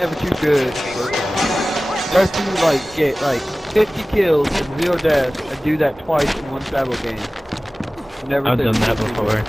never too good. Let's do like get like 50 kills and zero deaths and do that twice in one battle game. Never I've done that before.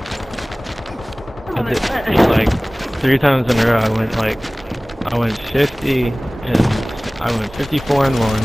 I did, like three times in a row. I went like I went 50 and I went 54 and one,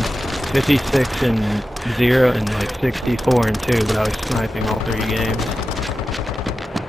56 and zero, and like 64 and two. But I was sniping all three games.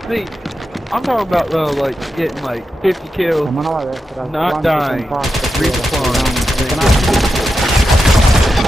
See, I'm talking about though, like getting like 50 kills, Come on not dying, respawn,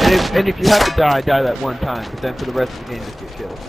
and if, and if you have to die, die that one time, but then for the rest of the game, just get killed.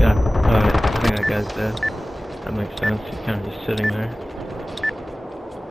Yeah, uh, I think that guy's dead. That makes sense. He's kind of just sitting there.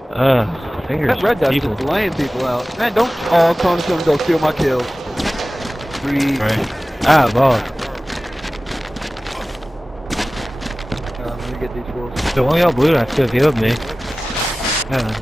Uh, I think That red dot people. just laying people out. Man, don't all come to them go steal my kills. Breathe. Right. Ah, boss. Uh, let me get these fools. The one y'all blue could have healed me. Yeah.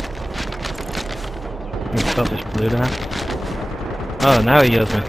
Selfish blue ass. Oh, now he heals me.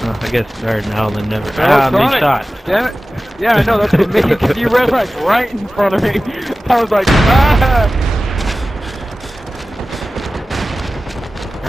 Oh, I guess better now than never. Ah, Electronic. mid shot. Damn it. Yeah, I know, that's what me, because you ran like right in front of me. I was like, ah!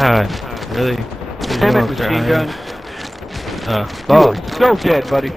Ah, really? Damn it, machine gun. Oh, You oh. are so dead, buddy.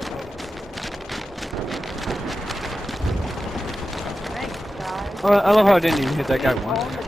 Thanks, guys. Oh, I love how I didn't even hit that guy once. the.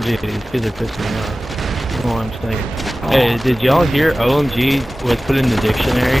Jeez, these kids are pissing me off. That's all I'm saying. Hey, did y'all hear OMG was put in the dictionary?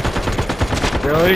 Really?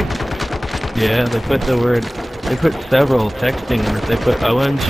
Yeah, they put the word, they put several texting words. They put OMG,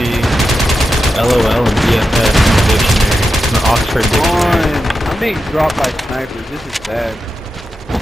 LOL, and BFF in the dictionary, in the Oxford dictionary. On. I'm being dropped by snipers. This is bad.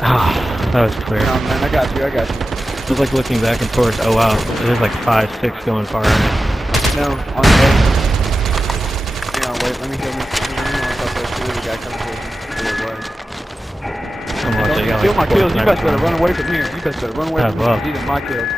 Ah, that was clear. No, man, I got you, I got you. It was like looking back and forth. Oh wow, there's like five, six going far right. No, on the. Hang on, wait, let me heal me. Let me heal myself first. Ooh, the guy coming towards me. There it was. Come on, got steal like my kills. You best better run away from here. You best better run away Ah, from well. here. These are my kills.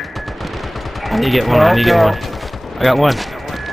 I need to get one. I need to get one. I got one.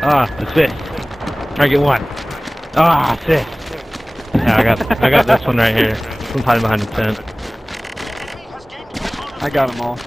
Ah, assist. I get one. Ah, assist. Yeah, I got, I got this one right here. I'm hiding behind the tent. I got them all.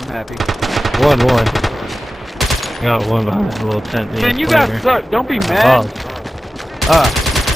I'm happy. One, one. Got one behind the little tent. Man, you guys guys suck. Don't be mad. Ah,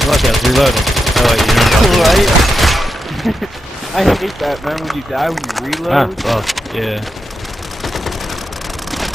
look, I was reloading. Oh wait, not about to. right? I hate that, man, when you die, when you reload. Ah, oh, yeah.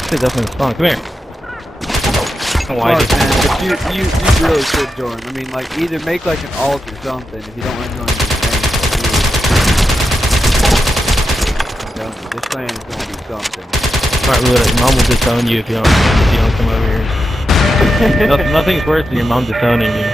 Shit, that's in the spawn. Come here. Oh, why did man, but you, you, you really should join. I mean, like, either make like an alt or something if you don't want to join the game. This plan is gonna be something. Alright, reload. Your mom will disown you if you don't, if you don't come over here. No, nothing's worse than your mom disowning you.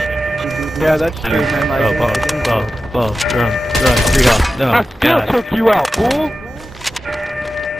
Yeah, that's true, man. Like, oh, balls, balls, balls, run, run, free health. No, I still God. took you out, fool.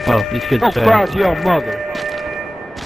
Oh, these kids Don't fail. cry to your mother.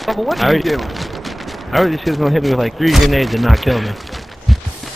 Oh, but what I are you already- doing? How are these kids gonna hit me with like three grenades and not kill me?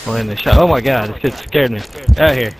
Well, and they shot. Oh my god, this kid scared me. Out of here.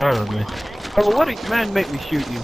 Out of me. Oh, what you, man, make me shoot you.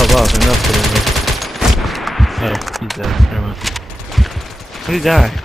Oh, wow, enough for me. Oh, he's dead. Never mind. How did he die?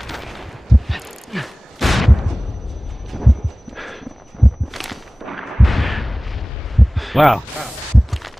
Wow.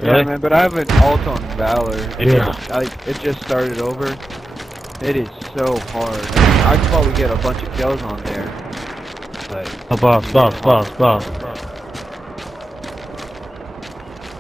Yeah, Really? man, but I have an alt on Valor. Yeah. like, it just started over. It is so hard. I mean, I could probably get a bunch of kills on there. But, Oh, boss, boss, boss, boss.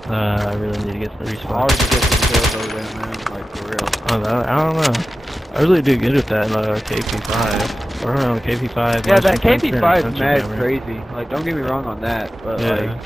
Uh, I really need to get some respawn. to get some kills over there, man. Like, for real. I don't know. I don't know. I really do good with that in uh, KP5. Or know, KP5. Yeah, that KP5 is mad camera. crazy. Like, don't get me wrong on that, but Yeah.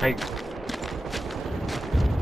like, like,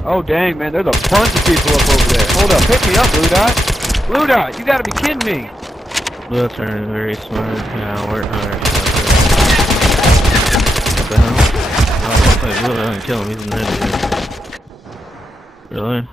oh dang, man, there's a bunch of people up over there. Hold up, pick me up, Blue Dot. Blue Dot, you gotta be kidding me. Blue Dot's are very smart. Yeah, we're alright. What the hell? Oh, Blue kill him. He's in there. Really?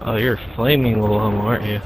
Oh, you're a flaming little homo, aren't you?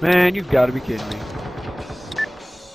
Man, you've gotta be kidding me.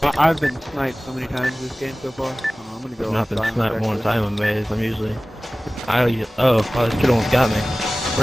I- I've been sniped so many times this game so far. Oh, I'm gonna go. I've not been sniped one time in maze. I'm usually. I oh, oh, this kid almost got me.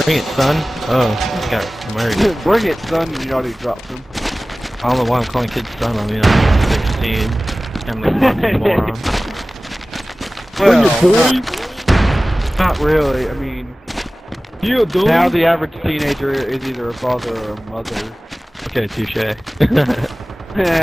Bring it, son. Oh, this got murdered. Bring it, son. You already dropped him. I don't know why I'm calling kids son on me. I'm 16. I'm like a fucking moron. Well, not, not really. I mean, You dude. now the average teenager is either a father or a mother. Okay, touche. Yeah.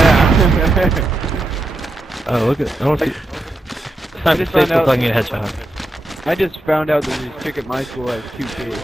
oh, look at. I don't see. It's time to just found Facebook out- so I a headshot. I just found out that this chick at my school has two kids.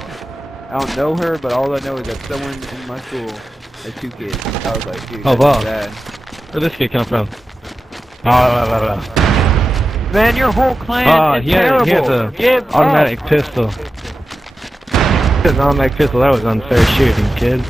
I don't know her, but all I know is that someone in my school has two kids. I was like, dude, Oh, that's wow. sad. Where'd this kid come from? Oh, blah, blah, blah. Man, your whole clan Oh, is he had- terrible. he has a Give Automatic up. pistol. It's an automatic pistol. That was unfair shooting, kid.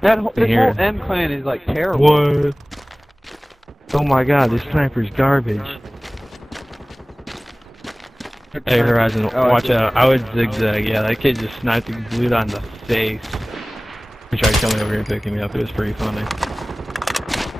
That whole, this whole M clan is like terrible. What? Oh my god, this sniper's garbage. Hey Horizon, Oh, watch out. I would zigzag. Yeah, that kid just sniped the blue on the face. He tried coming over here and picking me up. It was pretty funny.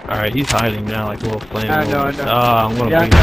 Alright, he's hiding now like a little flame. I know, I know. Oh, I'm gonna Yeah. beat.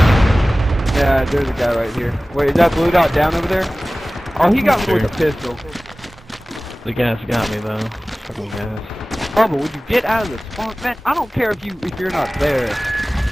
Yeah, there's a guy right here. Wait, is that blue dot down over there? Oh, he got me with a pistol. The gas got me though. Fucking gas. Bubba, would you get out of the spawn? Man, I don't care if you if you're not there,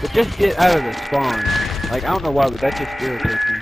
but just get out of the spawn. Like I don't know why, but that just irritates me.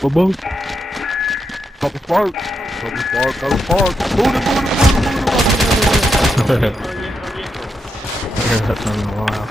Bubba. Couple sparks, couple sparks, couple sparks. Buddha, Buddha, Buddha, Buddha, Buddha. I heard that song in a while.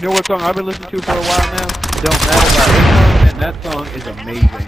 You know what song I've been listening to for a while now? Don't matter about it, and that song is amazing.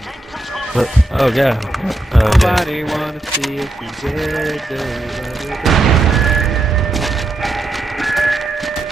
But, oh yeah. Oh, okay. Nobody wanna see us together.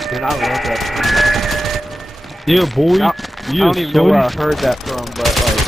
Dude, I love that song. Yeah, boy. I, I don't even know where I heard that from, but like,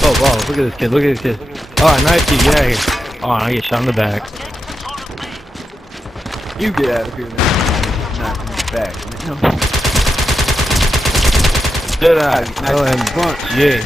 Oh, wow, look at this kid, look at this kid. Oh, I knifed you, get out of here. Oh, I get shot in the back. You get out of here now. Not in the back. No. Did I? Tell him, Bunch. yeah.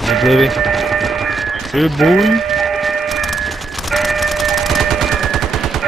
Hey, Bluey. Good boy.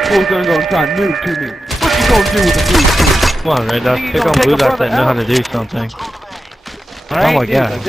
Who's gonna go and try and move to me? What you gonna do with the move to me? Come on, Red Dot. Pick on take Blue a Dots that know how to do something. Oh I Oh my do God. like.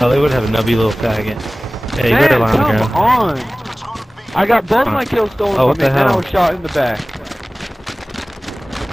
Oh, they would have a nubby little faggot. Hey, you Man, better lie on the come ground. on. I got both my kills stolen Oh, from me, and I was shot in the back.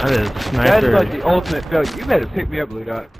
That is That is sniper. like the ultimate failure. You better pick me up, Blue Dot.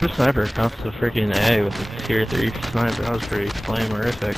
The sniper comes to freaking A with a tier 3 sniper. That was pretty flame horrific.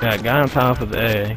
Got a guy on top of A.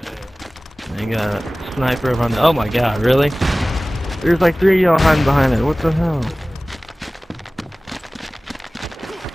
And you got sniper over on the. Oh my god, really? There's like three of y'all hiding behind it. What the hell?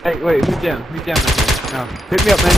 Hey, wait, who's down? Who's down right here? No, pick me up, man.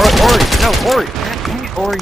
Ori, Ori, no, Ori. Dang it, Ori.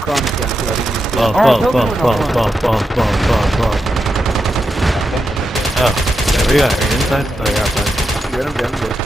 Chronic's down, so I didn't use it. False, Oh, false, tell me false, when I'm false, wrong. false, false, false, false, false. Oh, yeah, where you? Are you inside? Oh, you're outside. Good, I'm down, I'm good.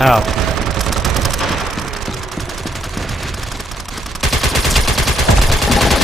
Ow.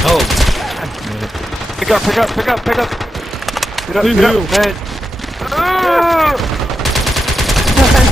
Oh. God damn it. Pick up, pick up, pick up, pick up. Get up, get up, man. Ah!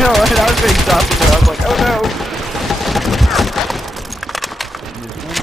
Know, and I was being stopped. I was like, oh no.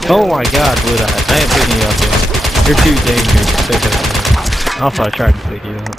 Oh my god, Blue Dot. I ain't picking you up yet. You're too dangerous to pick up. Also, I tried to pick you up.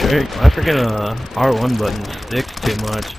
Drake, my freaking uh, R1 button sticks too much.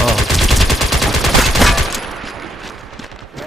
Oh,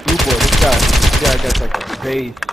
Ooh boy, this guy, this guy got like a base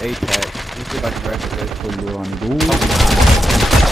apex. Let me see if I can record this.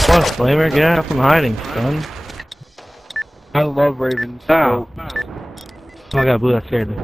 what a flamer, get out from hiding, son. I love Ravens. Ow. so- Oh my god, Blue, that scared me.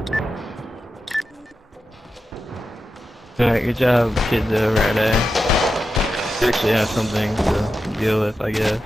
Alright, good job, kids over at A. Actually have something to deal with, I guess.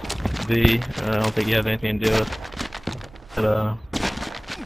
B, I don't think you have anything to deal with. But, uh,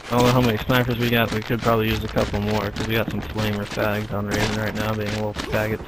I don't know how many snipers we got, we could probably use a couple more, because we got some flamer fags on Raven right now, being little faggots.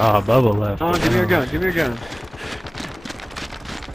Ah, Bubba left. Come on, give me your gun, give me your gun.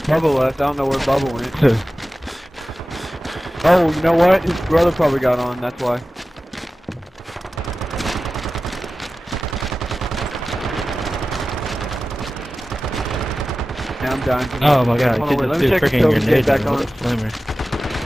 Bubba left, I don't know where Bubba went. Oh, you know what? His brother probably got on, that's why. Dying. oh my god, Hold on, let just me check if freaking grenade get back on. flamer.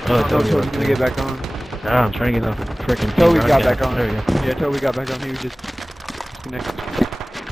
Oh, Toby Toby's gonna get back on. Ah, I'm trying to get off the freaking Toby got back on. There we go. Yeah, Toby got back on. He was just disconnected.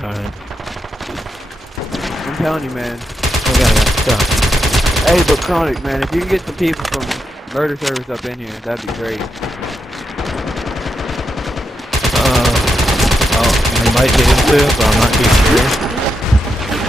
Alright. I'm telling you, man. Oh god, I got. Hey, but Chronic, man, if you can get some people from murder service up in here, that'd be great. Uh, oh, I might get into it, but I'm not too sure.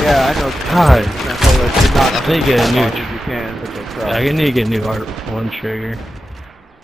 Yeah, I know. God. Not I think get a new- as hard as you can, Yeah. I need to get a new R1 trigger.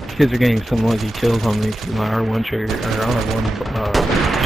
Kids are getting some lucky kills on me because my R1 trigger, or R1 uh,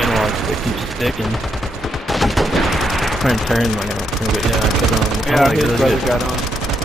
analog stick keeps sticking. Trying to turn like I don't but yeah, because um, I'm, Yeah, like his really good, got on.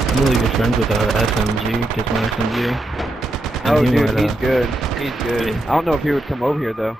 I'm really good friends with uh, SMG, kids my SMG. And Oh, he dude, might, he's uh, good. He's good. yeah. I don't know if he would come over here though.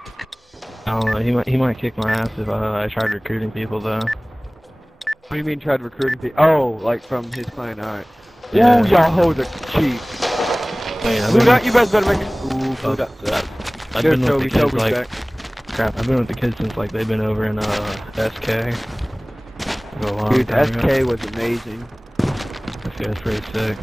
I don't know, he might, he might kick my ass if uh, I tried recruiting people though. What do you mean tried recruiting people? Oh, like from his clan, alright. Yeah. Ooh, y'all hoes are cheap. Wait, I've Blue been, dot, you guys better make it. Ooh, blue dot. I've Good, been with Toby, the kids Toby's like, back. crap, I've been with the kids since like they've been over in uh, SK. Dude, time ago. SK was amazing. SK is pretty sick.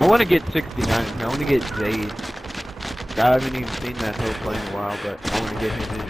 I want to get 69. I want to get Zade. I haven't even seen that whole play in a while, but I want to get him in.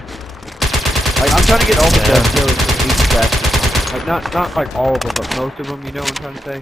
Like, I'm trying to get all the Yeah. kills from each faction. Like, not not like all of them, but most of them. You know what I'm trying to say?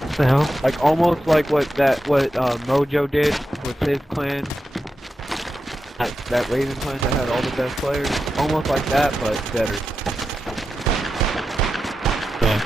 What the hell? Like almost like what that what uh, Mojo did with his clan. That, that Raven clan that had all the best players. Almost like that, but better. Yeah.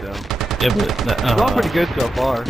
So Yeah, but that, it's all uh, pretty good so far.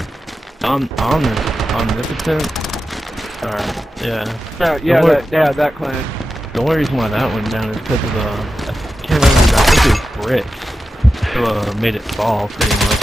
Omni Omnipotent. Or yeah, Yeah, yeah, that, yeah, that clan. The only reason why that went down is because of uh, I can't remember. I think it was bricks. who uh, made it fall pretty much.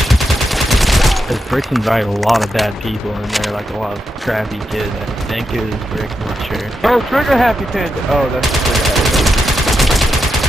Because bricks invited a lot of bad people in there, like a lot of crappy kids. I think it was bricks. I'm not sure. Oh, Trigger Happy Panda. Oh, that's the Trigger Happy Panda.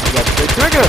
You got say Trigger!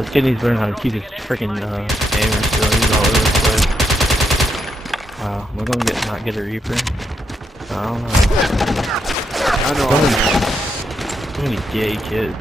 This kid needs to learn how to keep his freaking uh, aimer still. He's all over the place. Wow, I gonna get not get a reaper? I don't know. I know. So many, so many gay kids.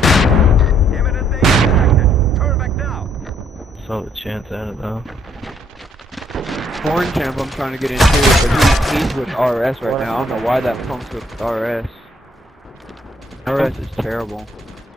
Saw the chance at it though. Born Champ I'm trying to get into, but he, he's with RS right now. I don't know why that punk's with RS. RS is terrible.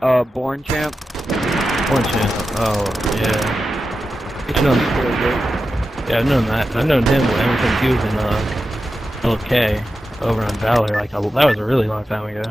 Uh, Born Champ. Born Champ. Oh yeah. He's I know. really. Yeah, I've known that. I've known him ever since he was in uh, LK over on Valor. Like a, that was a really long time ago.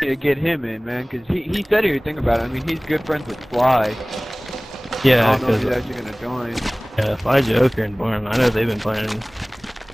To get him in, man, because he, he said he would think about it. I mean, he's good friends with Fly. Yeah, I don't know if he's actually gonna join. yeah, Fly Joker and Born. I know they've been playing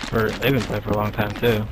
for they've been playing for a long time too.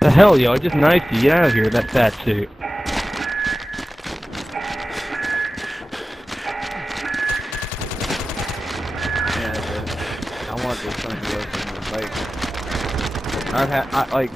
The hell, yo! I just knifed you. Get out of here, that fat suit. Like, I've had, I, like,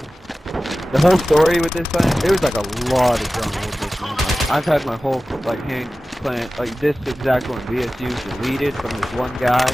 the whole story with this thing, there was like a lot of drama with this one. Like, I've had my whole, like, hand plant, like, this exact one, VSU, deleted from this one guy.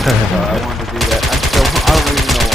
So I wanted to do that. I still, I don't even know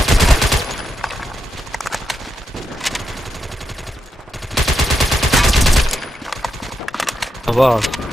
what. I lost.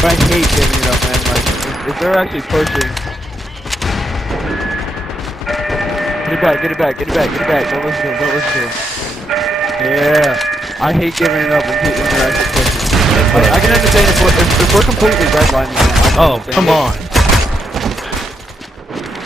But I hate giving it up, man. Like, if, if they're actually pushing. Get it back, get it back, get it back, get it back. Don't listen to him, don't listen to him. Yeah. I hate giving it up when, people, when they're actually pushing. Like, I can understand if we're, if, if we're completely redlining them. I Oh, come it. on.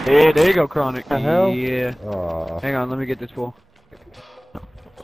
Yeah, there you go, Chronic. The hell? Yeah. Aw. Hang on, let me get this full.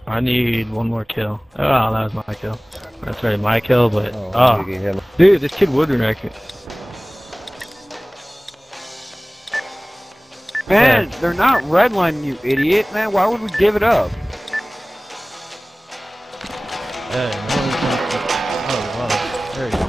I need one more kill. Oh, that was my kill. That's right, my kill, but Oh, oh, you ah. can hit him. dude, this kid would wreck it. Man, they're not redlining you, idiot. Man, why would we give it up? Hey, no one's gonna- oh, wow, there you go.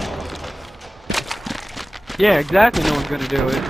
Yeah, exactly. No one's gonna do it.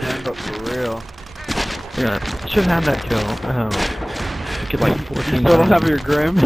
Man, but for real. Yeah, I should have had that kill. Um, oh, I could like 14 You still don't times. have your grim?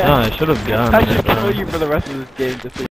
No, I should have gone. I should kill you for the rest of this game just so